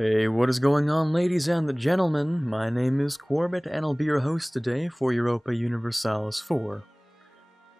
Hey, what is going on, ladies and the gentlemen? My name is Quarbit, and I'll be your host today for Europa Universalis 4.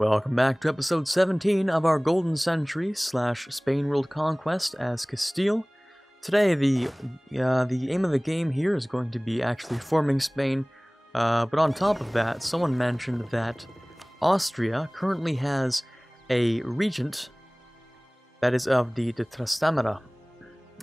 Welcome back to episode 17 of our Golden Century slash Spain World Conquest as Castile. Today, the uh, the aim of the game here is going to be actually forming Spain, uh, but on top of that, someone mentioned that Austria currently has a regent that is of the De Trastamara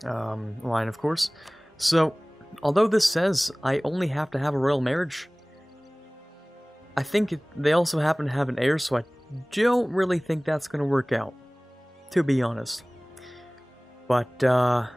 um, line, of course. So, although this says I only have to have a royal marriage, I think they also happen to have an heir, so I don't really think that's going to work out, to be honest. But, uh,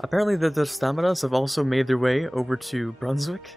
apparently the Trastamaras have also made their way over to Brunswick.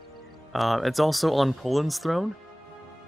Uh, it's also on Poland's throne,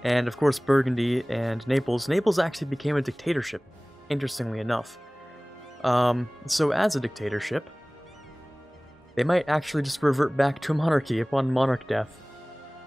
and of course Burgundy and Naples. Naples actually became a dictatorship, interestingly enough. Um, so as a dictatorship, they might actually just revert back to a monarchy upon monarch death,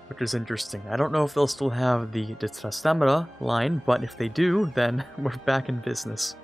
which is interesting. I don't know if they'll still have the De Trastamara line, but if they do, then we're back in business.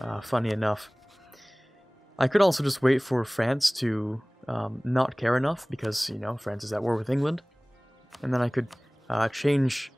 Uh, funny enough. I could also just wait for France to um, not care enough, because, you know, France is at war with England, and then I could uh, change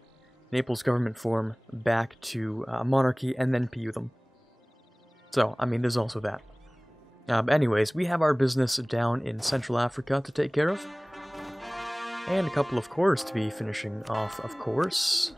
Naples' government form back to uh, monarchy and then PU them. So, I mean, there's also that. Um, anyways, we have our business down in Central Africa to take care of. And a couple of cores to be finishing off, of course.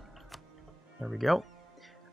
There we go.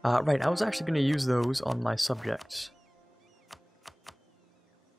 Uh, right, I was actually going to use those on my subject.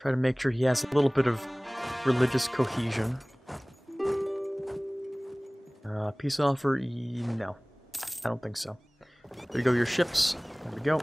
Try to make sure he has a little bit of religious cohesion. Uh, peace offer? No. I don't think so. There you go, your ships. There we go.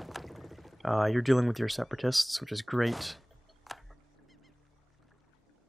Uh, you're dealing with your separatists, which is great.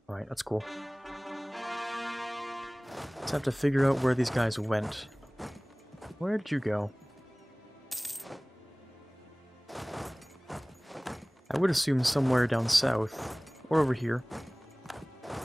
Alright, that's cool. Let's have to figure out where these guys went. Where did you go? I would assume somewhere down south, or over here.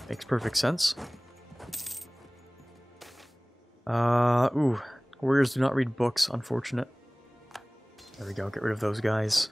Makes perfect sense. Uh, ooh. Warriors do not read books, unfortunate. There we go, get rid of those guys.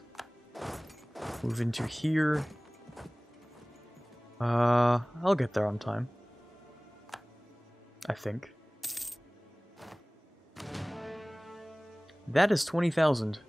Move into here. Uh, I'll get there on time. I think. That is 20,000.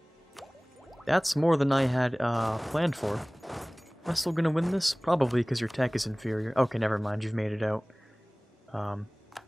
That's more than I had uh, planned for. Am I still gonna win this? Probably because your tech is inferior. Okay, never mind, you've made it out. Um,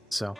so.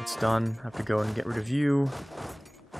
It's done. I have to go and get rid of you.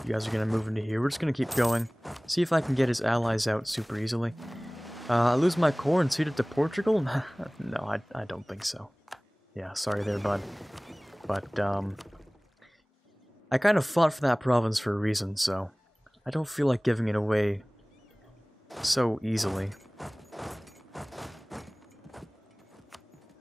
You guys are gonna move into here. We're just gonna keep going. See if I can get his allies out super easily. Uh, I lose my core and cede it to Portugal? no, I, I don't think so. Yeah, sorry there, bud. But, um... I kind of fought for that province for a reason, so... I don't feel like giving it away so easily.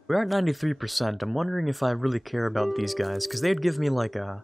We're at 93%. I'm wondering if I really care about these guys, because they'd give me like a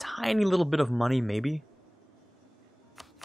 tiny little bit of money, maybe.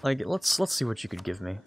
Like, let's let's see what you could give me.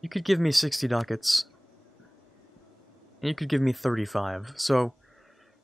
You could give me 60 ducats. And you could give me 35. So,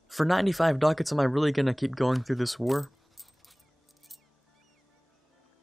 for 95 ducats, am I really gonna keep going through this war?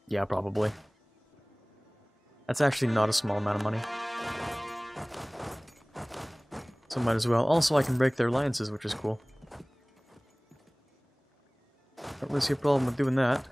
Yeah, probably. That's actually not a small amount of money. So might as well. Also, I can break their alliances, which is cool. Don't really see a problem with doing that.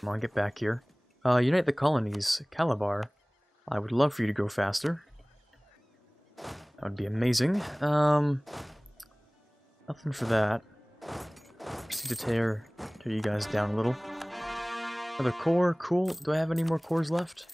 Come on, get back here. Uh, unite the colonies. Calabar. I would love for you to go faster. That would be amazing. Um, nothing for that. Just need to tear, tear you guys down a little. Another core, cool. Do I have any more cores left?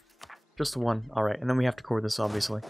Just one. Alright, and then we have to core this, obviously.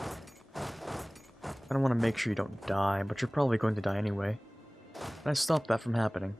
I don't want to make sure you don't die, but you're probably going to die anyway. Can I stop that from happening?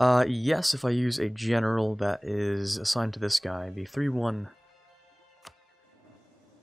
Uh, yes, if I use a general that is assigned to this guy, the 3-1.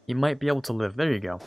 He might be able to live. There you go.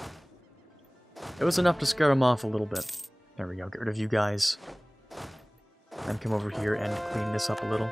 It was enough to scare him off a little bit. There we go. Get rid of you guys. And come over here and clean this up a little.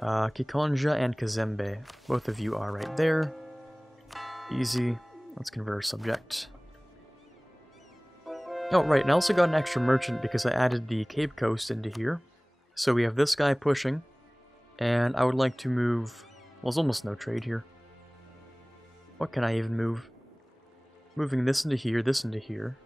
Uh, Kikonja and Kazembe. Both of you are right there. Easy. Let's convert our subject. Oh, right, and I also got an extra merchant because I added the Cape Coast into here. So we have this guy pushing, and I would like to move Well, there's almost no trade here. What can I even move? Moving this into here, this into here.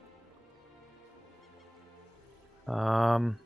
Um,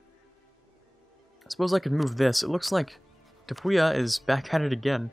I suppose I could move this. It looks like Tapuya is back at it again.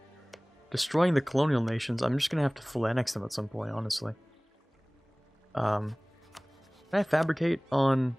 Destroying the colonial nations. I'm just going to have to full annex them at some point, honestly. Um, can I fabricate on...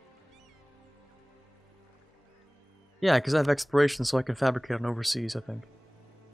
Yeah, because I have exploration, so I can fabricate on overseas, I think.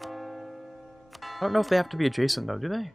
I don't know if they have to be adjacent, though, do they?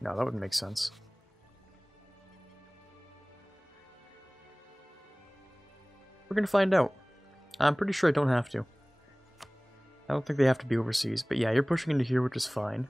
No, that wouldn't make sense. We're going to find out. I'm pretty sure I don't have to. I don't think they have to be overseas, but yeah, you're pushing into here, which is fine.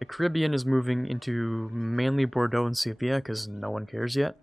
The Caribbean is moving into mainly Bordeaux and Sevilla, because no one cares yet.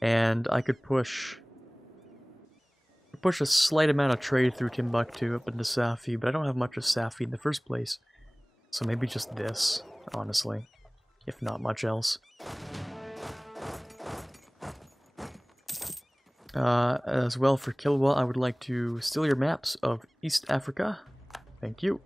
And I could push push a slight amount of trade through Timbuktu up into Safi, but I don't have much of Safi in the first place. So maybe just this, honestly. If not much else. Uh, as well for Kilwa, I would like to steal your maps of East Africa. Thank you.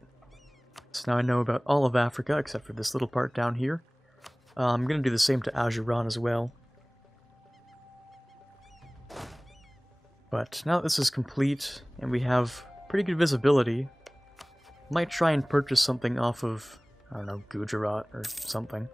So now I know about all of Africa, except for this little part down here. Uh, I'm going to do the same to Ajuran as well. But now that this is complete, and we have pretty good visibility, might try and purchase something off of, I don't know, Gujarat or something.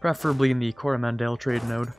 Preferably in the Coromandel trade node.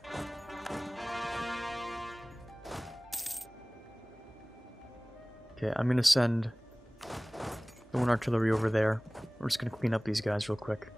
Okay, I'm gonna send the one artillery over there. We're just gonna clean up these guys real quick.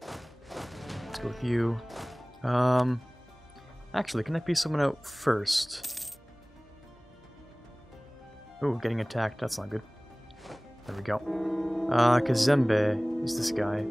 Let's go with you. Um, actually, can I piece someone out first? Oh, getting attacked. That's not good. There we go. Uh, Kazembe is this guy.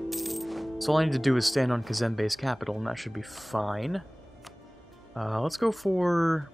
So all I need to do is stand on Kazembe's capital, and that should be fine. Uh, let's go for...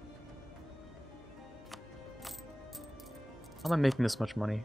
How am I making this much money?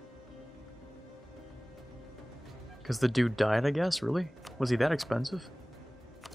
Because the dude died, I guess? Really? Was he that expensive?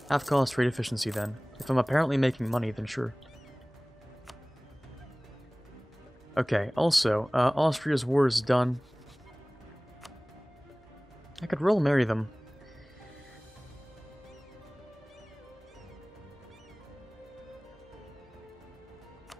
Half cost trade efficiency then. If I'm apparently making money, then sure. Okay, also, uh, Austria's war is done. I could roll marry them.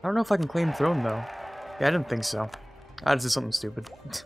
I don't know if I can claim throne, though. Yeah, I didn't think so. I just did something stupid.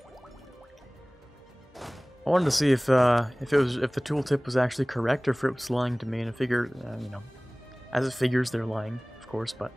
I wanted to see if uh, if it was if the tooltip was actually correct or if it was lying to me, and I figured, uh, you know, as it figures, they're lying, of course. But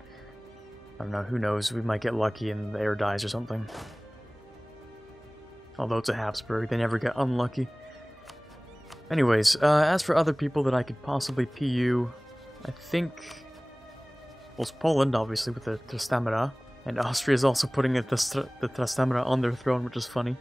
I don't know. Who knows? We might get lucky and the heir dies or something. Although it's a Habsburg, they never get unlucky. Anyways, uh, as for other people that I could possibly PU, I think... Well, it's Poland, obviously, with the Trastamara. And Austria is also putting the, the Trastamara on their throne, which is funny.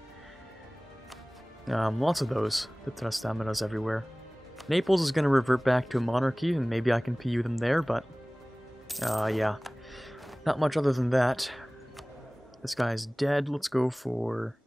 Um, lots of those, the Trastamaras everywhere. Naples is going to revert back to a monarchy, and maybe I can PU them there, but... Uh, yeah. Not much other than that. This guy's dead. Let's go for...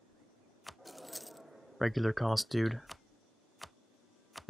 Regular cost, dude.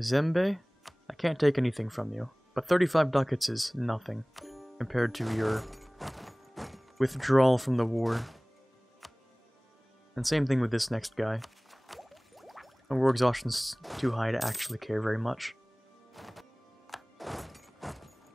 Zembe? I can't take anything from you. But 35 ducats is nothing compared to your withdrawal from the war. And same thing with this next guy. My war exhaustion's too high to actually care very much.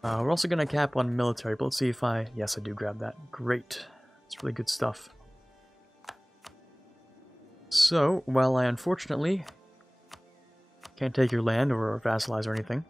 Uh, we're also going to cap on military, but let's see if I... Yes, I do grab that. Great. It's really good stuff. So, while I unfortunately can't take your land or vassalize or anything,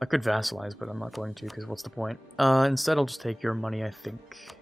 I could vassalize, but I'm not going to, because what's the point? Uh, instead, I'll just take your money, I think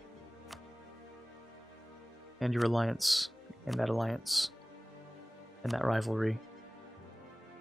and your alliance, and that alliance, and that rivalry.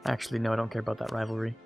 Actually, no, I don't care about that rivalry.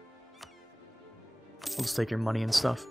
I'll just take your money and stuff.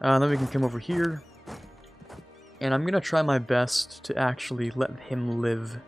Uh, then we can come over here, and I'm gonna try my best to actually let him live.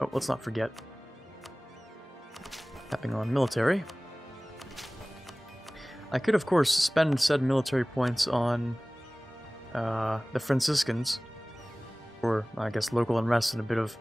Oh, let's not forget. Tapping on military. I could, of course, spend said military points on uh, the Franciscans, Or, I guess, local unrest and a bit of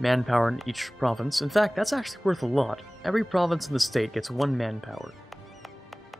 manpower in each province. In fact, that's actually worth a lot. Every province in the state gets one manpower,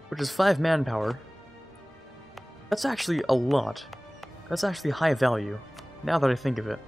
which is five manpower. That's actually a lot. That's actually high value, now that I think of it.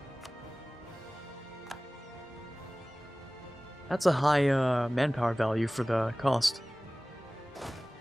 That's a high uh, manpower value for the cost.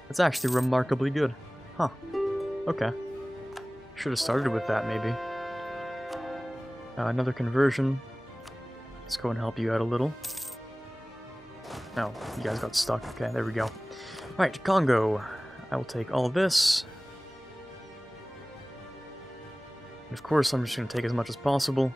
That's actually remarkably good. Huh. Okay. Should have started with that, maybe. Uh, another conversion. Let's go and help you out a little. No, you guys got stuck. Okay, there we go. Alright, Congo. I will take all this. And of course, I'm just going to take as much as possible.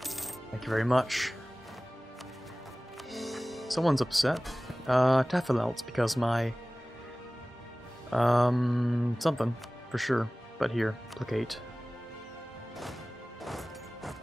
Thank you very much. Someone's upset. Uh, Tafilalt, because my... Um, something, for sure. But here, placate.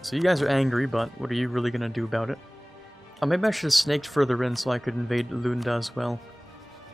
So you guys are angry, but what are you really to do about it? Oh, maybe I should have snaked further in so I could invade Lunda as well.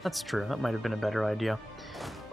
That's true, that might have been a better idea.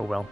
Oh well.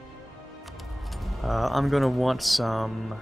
Uh, I'm to want some...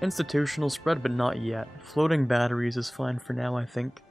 Institutional spread, but not yet. Floating batteries is fine for now, I think.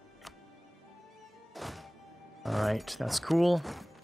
Alright, that's cool.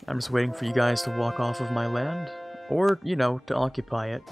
I'm just waiting for you guys to walk off of my land. Or, you know, to occupy it.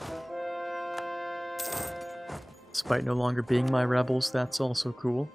Despite no longer being my rebels, that's also cool.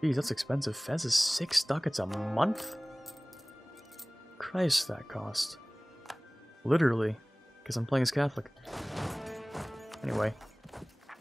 Geez, that's expensive. Fez is six ducats a month? Christ, that cost. Literally. Because I'm playing as Catholic. Anyway.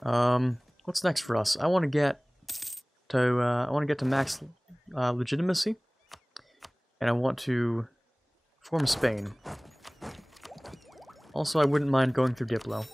Um, what's next for us? I want to get to, uh, I want to get to max uh, legitimacy. And I want to form Spain. Also, I wouldn't mind going through Diplo.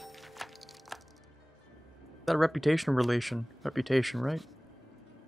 That reputation relation? Reputation, right?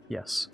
Yes.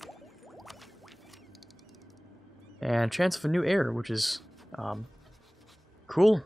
And chance of a new heir, which is, um, cool,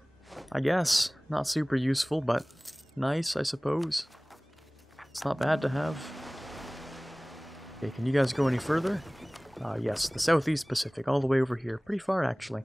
I guess. Not super useful, but nice, I suppose. It's not bad to have. Okay, can you guys go any further? Uh, yes, the Southeast Pacific, all the way over here. Pretty far, actually.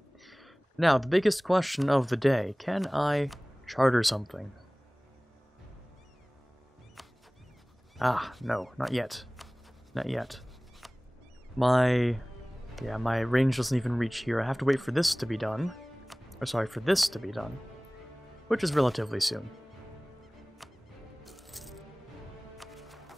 Now, the biggest question of the day. Can I charter something? Ah, no, not yet. Not yet. My... Yeah, my range doesn't even reach here. I have to wait for this to be done. Or sorry, for this to be done. Which is relatively soon.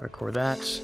Record that.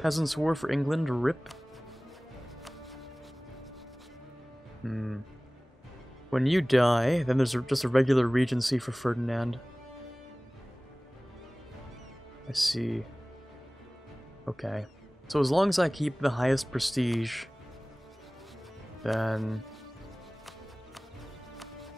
Peasants' War for England, RIP. Hmm. When you die, then there's just a regular regency for Ferdinand. I see. Okay. So as long as I keep the highest prestige, then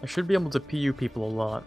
I should be able to PU people a lot.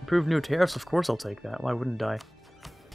Improve new tariffs, of course I'll take that. Why wouldn't I?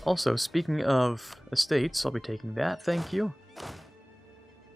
Also, speaking of estates, I'll be taking that, thank you.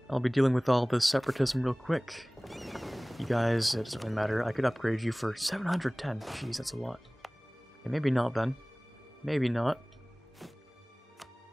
I'll be dealing with all this separatism real quick. You guys, it doesn't really matter. I could upgrade you for 710. Jeez, that's a lot. Okay, maybe not then. Maybe not.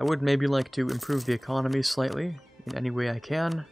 I would maybe like to improve the economy slightly in any way I can.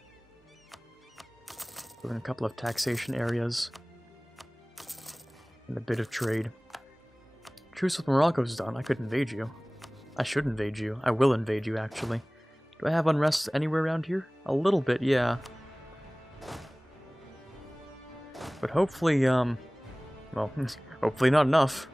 Doing a couple of taxation areas. And a bit of trade. Truce with Morocco's done. I could invade you. I should invade you. I will invade you, actually. Do I have unrest anywhere around here? A little bit, yeah. But hopefully, um... Well, hopefully not enough.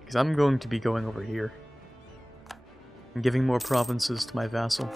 Because I'm going to be going over here giving more provinces to my vassal.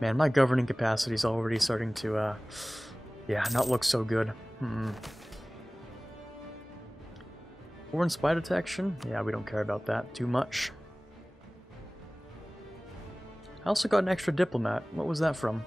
Man, my governing capacity is already starting to, uh, yeah, not look so good. Hmm. Foreign spy detection? Yeah, we don't care about that too much. I also got an extra diplomat. What was that from?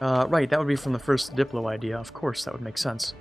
Uh, right, that would be from the first Diplo idea. Of course, that would make sense.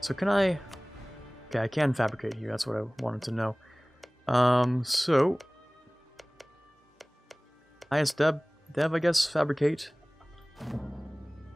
So can I... Okay, I can fabricate here. That's what I wanted to know. Um, so... Highest Dev, Dev, I guess, fabricate.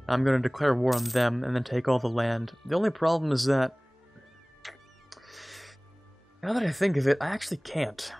I'm going to declare war on them and then take all the land. The only problem is that... Now that I think of it, I actually can't.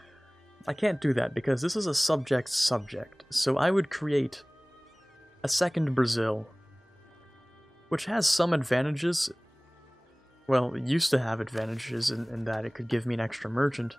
I can't do that because this is a subject subject. So I would create a second Brazil, which has some advantages. Well, it used to have advantages in, in that it could give me an extra merchant.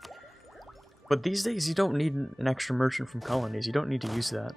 But these days, you don't need an extra merchant from colonies. You don't need to use that.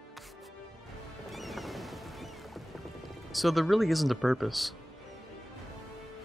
So there really isn't a purpose.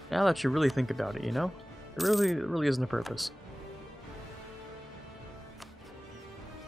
Now that you really think about it, you know? There really, really isn't a purpose.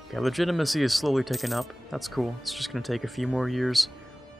Okay, legitimacy is slowly ticking up. That's cool. It's just going to take a few more years.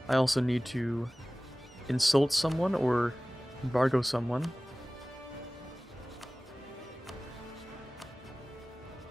I also need to insult someone or embargo someone.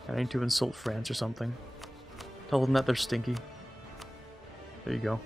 I need to insult France or something. Tell them that they're stinky. There you go.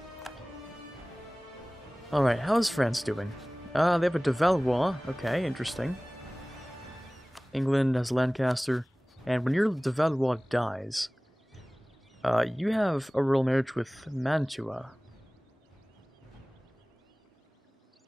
Alright, how is France doing? Ah, uh, they have a de Valois. Okay, interesting. England has Lancaster. And when your de Valois dies, uh, you have a royal marriage with Mantua.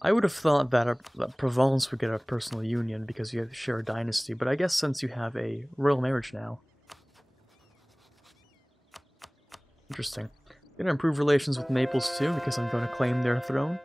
I would have thought that, a, that Provence would get a personal union because you share a dynasty, but I guess since you have a royal marriage now. Interesting. Going to improve relations with Naples too because I'm going to claim their throne.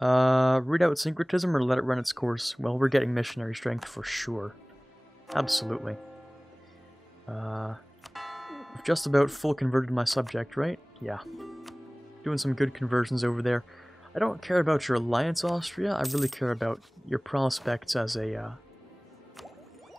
Uh, read out syncretism or let it run its course? Well, we're getting missionary strength for sure. Absolutely. Uh, I've just about full converted my subject, right? Yeah. Doing some good conversions over there. I don't care about your alliance, Austria. I really care about your prospects as a uh,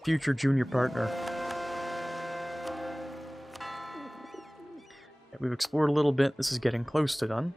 future junior partner. Yeah, we've explored a little bit. This is getting close to done.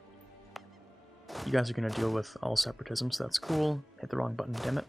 You guys are going to deal with all separatism, so that's cool. Hit the wrong button, damn it.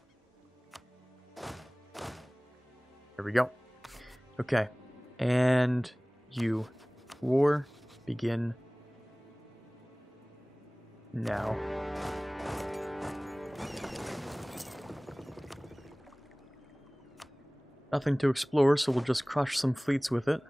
There we go. Okay. And you. War. Begin now. Nothing to explore, so we'll just crush some fleets with it.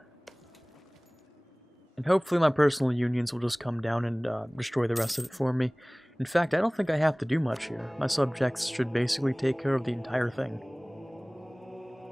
And hopefully my personal unions will just come down and uh, destroy the rest of it for me. In fact, I don't think I have to do much here. My subjects should basically take care of the entire thing.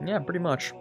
Yeah, pretty much.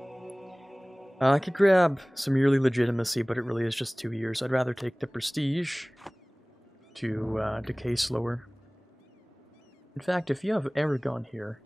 Uh, I could grab some yearly legitimacy, but it really is just two years. I'd rather take the prestige to uh, decay slower. In fact, if you have Aragon here,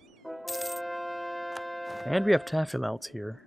and we have Tafilalt here,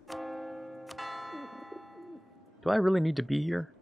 do I really need to be here?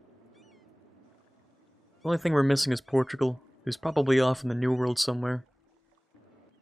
The only thing we're missing is Portugal, who's probably off in the New World somewhere.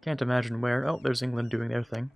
Can't imagine where. Oh, there's England doing their thing.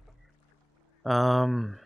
Um,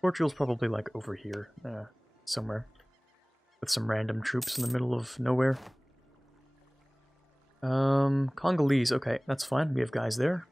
Portugal's probably like over here, uh, somewhere, with some random troops in the middle of nowhere. Um, Congolese, okay, that's fine, we have guys there.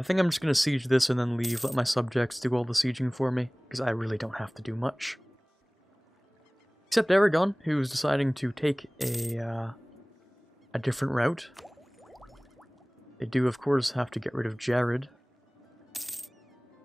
I think I'm just going to siege this and then leave, let my subjects do all the sieging for me, because I really don't have to do much. Except Aragon, who's deciding to take a, uh, a different route. They do, of course, have to get rid of Jared.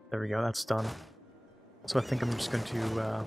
There we go, that's done. So I think I'm just going to uh,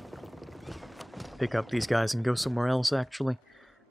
pick up these guys and go somewhere else, actually.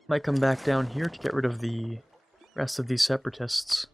Might come back down here to get rid of the rest of these separatists.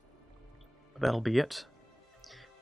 But that'll be it.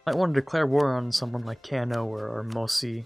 Might want to declare war on someone like Kano or, or.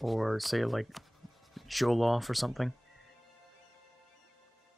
Or say like Jolof or something.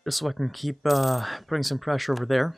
Just so I can keep uh, putting some pressure over there.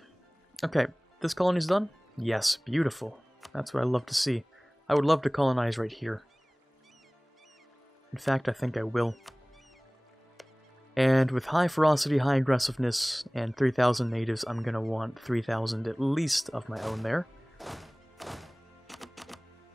Okay, this colony's done? Yes, beautiful. That's what I love to see. I would love to colonize right here. In fact, I think I will. And with high ferocity, high aggressiveness, and 3,000 natives, I'm going to want 3,000 at least of my own there.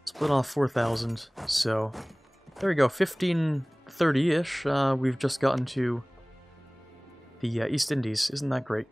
Split off 4,000, so there we go, 1530-ish. Uh, we've just gotten to the uh, East Indies. Isn't that great?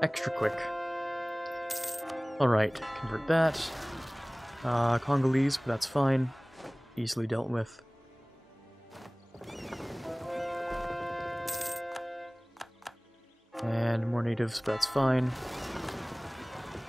Extra quick. Alright, convert that. Uh, Congolese, but that's fine. Easily dealt with. And more natives, that's fine.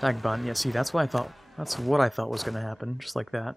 Dagbon, yeah, see, that's what I thought. That's what I thought was going to happen, just like that.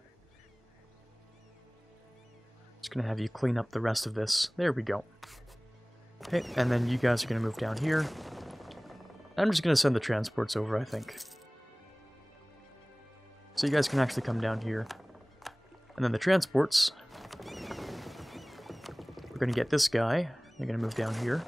Just going to have you clean up the rest of this. There we go. Okay, and then you guys are going to move down here. I'm just going to send the transports over, I think. So you guys can actually come down here. And then the transports. We're going to get this guy. They're going to move down here.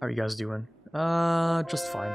How are you guys doing? Uh, just fine.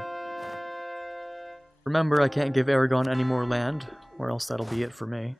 Remember, I can't give Aragon any more land, or else that'll be it for me.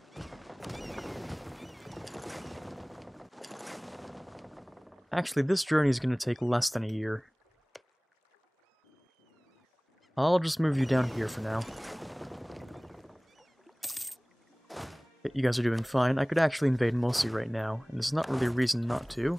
Actually, this journey is going to take less than a year. I'll just move you down here for now. You guys are doing fine. I could actually invade Mossi right now, and there's not really a reason not to.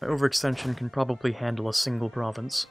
My overextension can probably handle a single province.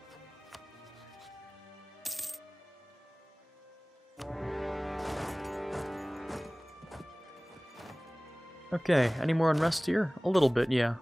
Okay, any more unrest here? A little bit, yeah.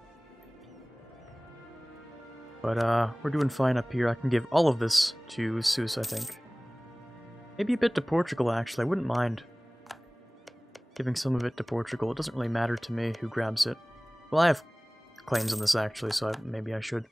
But, uh, we're doing fine up here. I can give all of this to Sous, I think. Maybe a bit to Portugal, actually. I wouldn't mind giving some of it to Portugal. It doesn't really matter to me who grabs it. Well, I have claims on this, actually, so I, maybe I should.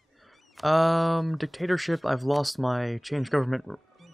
Um, dictatorship, I've lost my change government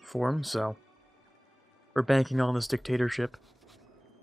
form, so... We're banking on this dictatorship.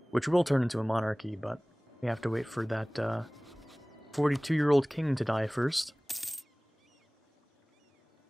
Which will turn into a monarchy, but we have to wait for that, uh, 42-year-old king to die first.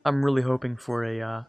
I'm really hoping for a, uh,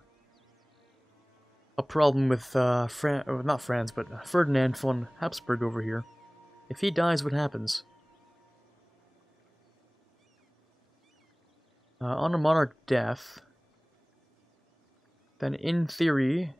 a problem with, uh, Fran- oh, not Franz, but Ferdinand von Habsburg over here. If he dies, what happens? Uh, on a monarch death, then in theory,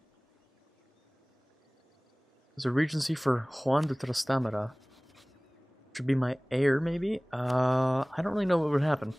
there's a regency for Juan de Trastamara. Should be my heir, maybe? Uh, I don't really know what would happen.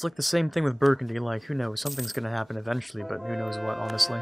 It's like the same thing with Burgundy, like, who knows, something's gonna happen eventually, but who knows what, honestly.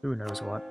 Who knows what.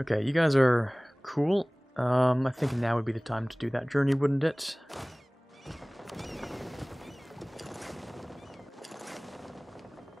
Okay, you guys are cool. Um, I think now would be the time to do that journey, wouldn't it?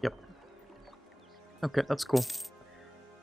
Yep. Okay, that's cool.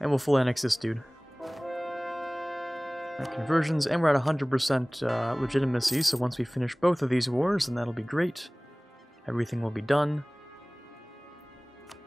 And we'll full annex this dude conversions, and we're at 100% uh, legitimacy, so once we finish both of these wars, then that'll be great. Everything will be done.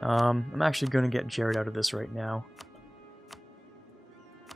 Um, I'm actually going to get Jared out of this right now.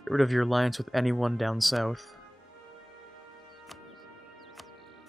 Get rid of your alliance with anyone down south.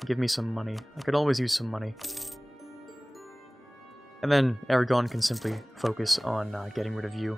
Give me some money. I could always use some money. And then Aragon can simply focus on uh, getting rid of you.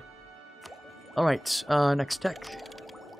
Alright, uh, next tech.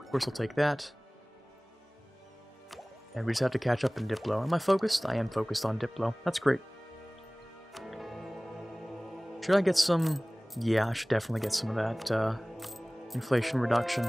Of course, I'll take that. And we just have to catch up in Diplo. Am I focused? I am focused on Diplo. That's great. Should I get some... Yeah, I should definitely get some of that uh, inflation reduction.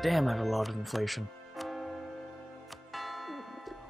Damn, I have a lot of inflation.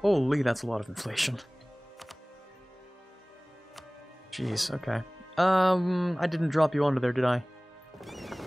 Holy, that's a lot of inflation. Jeez, okay. Um, I didn't drop you onto there, did I?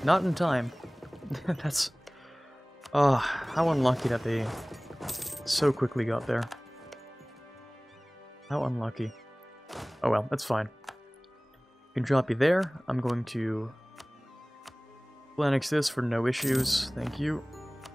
Not in time. that's Oh, how unlucky that they so quickly got there. How unlucky. Oh well, that's fine. can drop you there. I'm going to annex this for no issues. Thank you.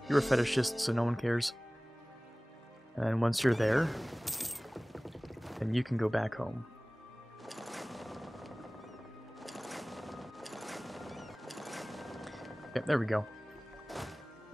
You're a fetishist, so no one cares. And once you're there, then you can go back home. Yep, there we go.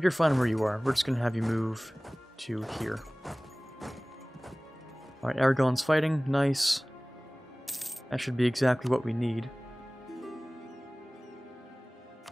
You're fine where you are. We're just gonna have you move to here. Alright, Aragon's fighting. Nice. That should be exactly what we need.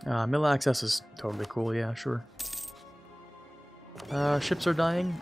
Uh, mill access is totally cool, yeah, sure. Uh, ships are dying.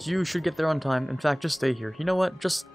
You should get there on time. In fact, just stay here. You know what? Just...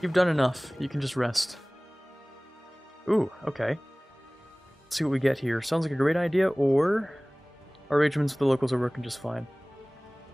You've done enough. You can just rest. Ooh, okay. Let's see what we get here. Sounds like a great idea, or... Arrangements with the locals are working just fine.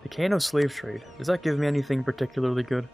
The Kano slave trade. Does that give me anything particularly good?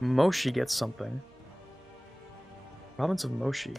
Moshi gets something. Province of Moshi.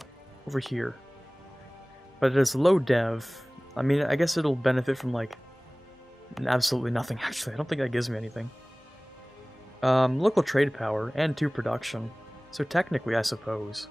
Over here. But it is low dev. I mean, I guess it'll benefit from, like, absolutely nothing, actually. I don't think that gives me anything. Um, local trade power and 2 production. So technically, I suppose,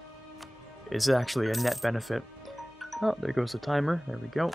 is it actually a net benefit. Oh, there goes the timer. There we go.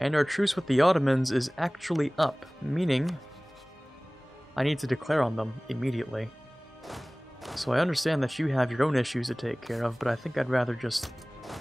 And our truce with the Ottomans is actually up, meaning I need to declare on them immediately. So I understand that you have your own issues to take care of, but I think I'd rather just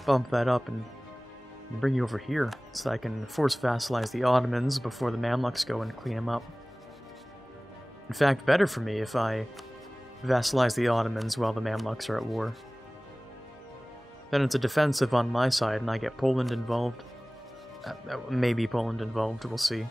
bump that up and bring you over here so I can force vassalize the Ottomans before the Mamluks go and clean them up. In fact, better for me if I vassalize the Ottomans while the Mamluks are at war. Then it's a defensive on my side and I get Poland involved. Uh, maybe Poland involved, we'll see.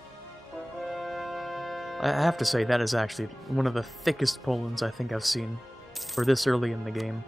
I have to say, that is actually one of the thickest Polands I think I've seen for this early in the game.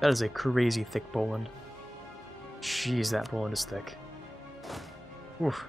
That is a crazy thick Poland. Jeez, that Poland is thick. Oof.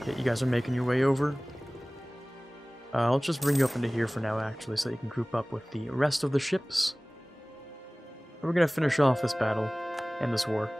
Okay, you guys are making your way over. Uh, I'll just bring you up into here for now, actually, so that you can group up with the rest of the ships. We're gonna finish off this battle and this war.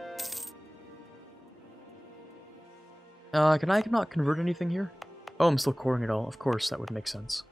Uh, can I not convert anything here? Oh, I'm still coring it all. Of course, that would make sense.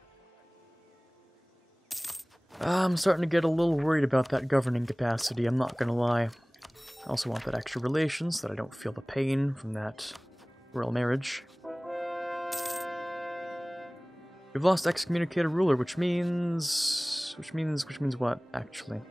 I'm starting to get a little worried about that governing capacity, I'm not gonna lie. I also want that extra relations, so that I don't feel the pain from that royal marriage. We've lost excommunicated ruler, which means... Which means... Which means what, actually?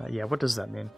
Uh, yeah, what does that mean?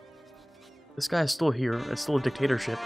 This guy is still here. It's still a dictatorship.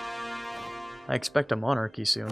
I expect a monarchy soon.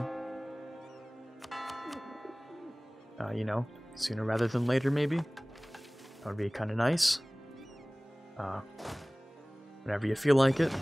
Uh, you know, sooner rather than later, maybe? That would be kind of nice. Uh, whenever you feel like it.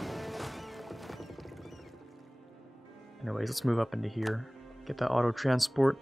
Anyways, let's move up into here. Get that auto transport.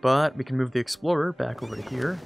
But we can move the Explorer back over to here.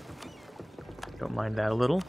Don't mind that a little.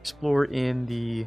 Explore in the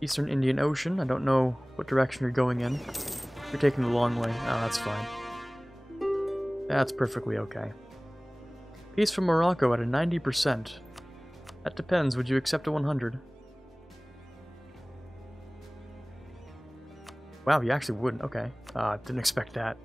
Eastern Indian Ocean. I don't know what direction you're going in. You're taking the long way. Oh, that's fine. That's perfectly okay. Peace from Morocco at a 90%. That depends. Would you accept a 100? Wow, you actually wouldn't. Okay. Uh, didn't expect that.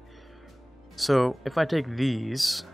So, if I take these...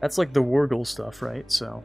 That's like the wargoal stuff, right? So,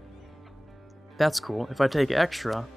that's cool. If I take extra,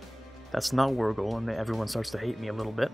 that's not wargoal, and everyone starts to hate me a little bit.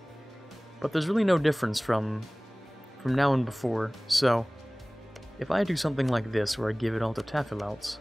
But there's really no difference from from now and before, so if I do something like this where I give it all to Tafilauts,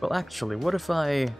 well actually, what if I...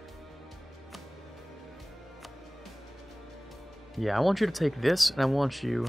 Yeah, I want you to take this, and I want you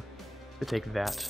to take that.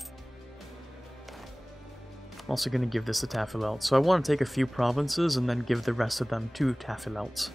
I'm also going to give this to Tafilalt, so I want to take a few provinces and then give the rest of them to Tafilalt.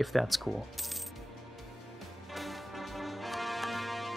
If that's cool.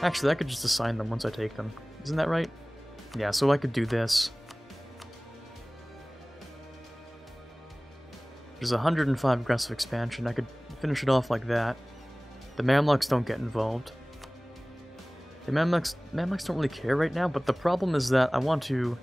Actually, I could just assign them once I take them. Isn't that right? Yeah, so I could do this. There's 105 aggressive expansion. I could finish it off like that. The Mamluks don't get involved. The Mamluks, Mamluks don't really care right now, but the problem is that I want to...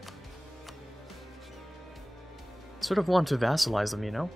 sort of want to vassalize them, you know?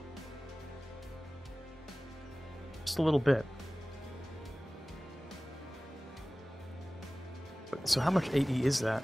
Just a little bit. So how much AE is that?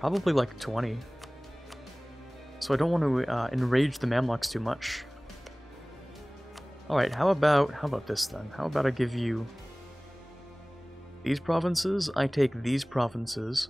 Probably like 20. So I don't want to uh, enrage the Mamluks too much. Alright, how about how about this then? How about I give you these provinces? I take these provinces.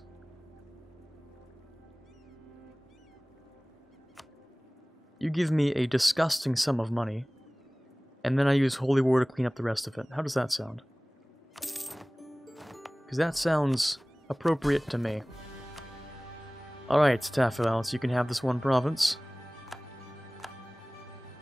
You give me a disgusting sum of money, and then I use Holy War to clean up the rest of it. How does that sound? Because that sounds appropriate to me. Alright, Tafilals, you can have this one province.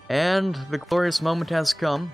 And the glorious moment has come,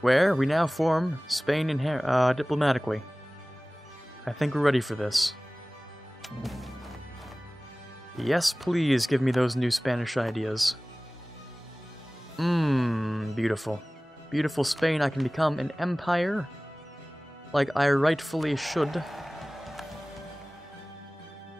where we now form Spain and uh, diplomatically. I think we're ready for this. Yes, please give me those new Spanish ideas. Mmm, beautiful. Beautiful Spain, I can become an empire like I rightfully should.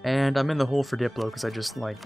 And I'm in the hole for Diplo because I just, like,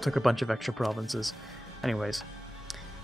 took a bunch of extra provinces. Anyways.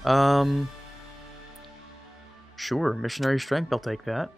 Um... Sure, missionary strength, I'll take that.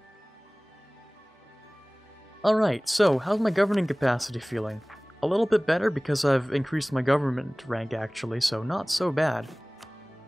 Alright, so, how's my governing capacity feeling? A little bit better because I've increased my government rank, actually, so not so bad.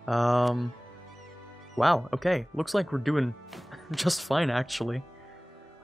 Um... Wow, okay, looks like we're doing just fine, actually.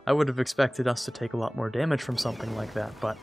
I would have expected us to take a lot more damage from something like that, but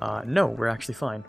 uh, no, we're actually fine.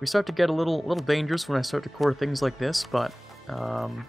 We start to get a little little dangerous when I start to core things like this, but um,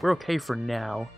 we're okay for now.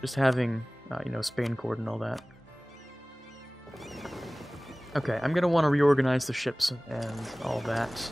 Just having, uh, you know, Spain cord and all that. Okay, I'm gonna want to reorganize the ships and all that.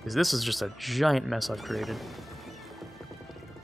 Because this is just a giant mess I've created.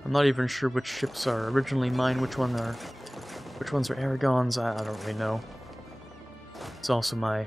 I'm not even sure which ships are originally mine, which one are Which ones are Aragons? I, I don't really know. It's also my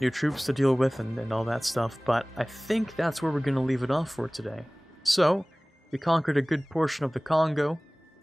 new troops to deal with and, and all that stuff, but I think that's where we're going to leave it off for today. So, we conquered a good portion of the Congo,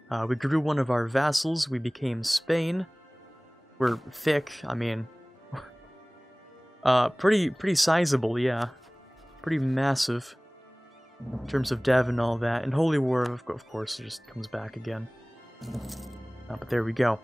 uh, we grew one of our vassals, we became Spain, we're thick, I mean, uh, pretty, pretty sizable, yeah, pretty massive in terms of dev and all that, and Holy War, of, course, just comes back again. Uh, but there we go.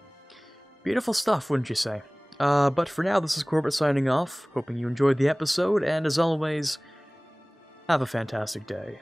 Beautiful stuff, wouldn't you say? Uh, but for now, this is Quarbit signing off, hoping you enjoyed the episode, and as always, have a fantastic day.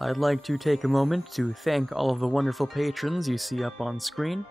I'd like to take a moment to thank all of the wonderful patrons you see up on screen,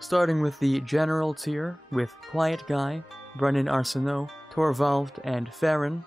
starting with the General tier with Quiet Guy, Brennan Arsenault, Torvald, and Farron,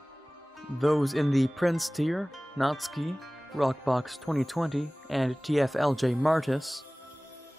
those in the Prince tier, Natsuki, Rockbox 2020, and TFLJ Martis,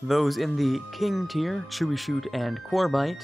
those in the King tier, Chewy Shoot and Corbite,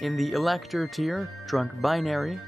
in the Elector tier, Drunk Binary,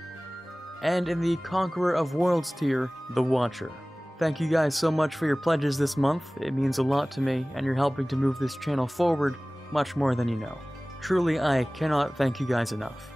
and in the Conqueror of Worlds tier, The Watcher. Thank you guys so much for your pledges this month, it means a lot to me, and you're helping to move this channel forward much more than you know. Truly, I cannot thank you guys enough.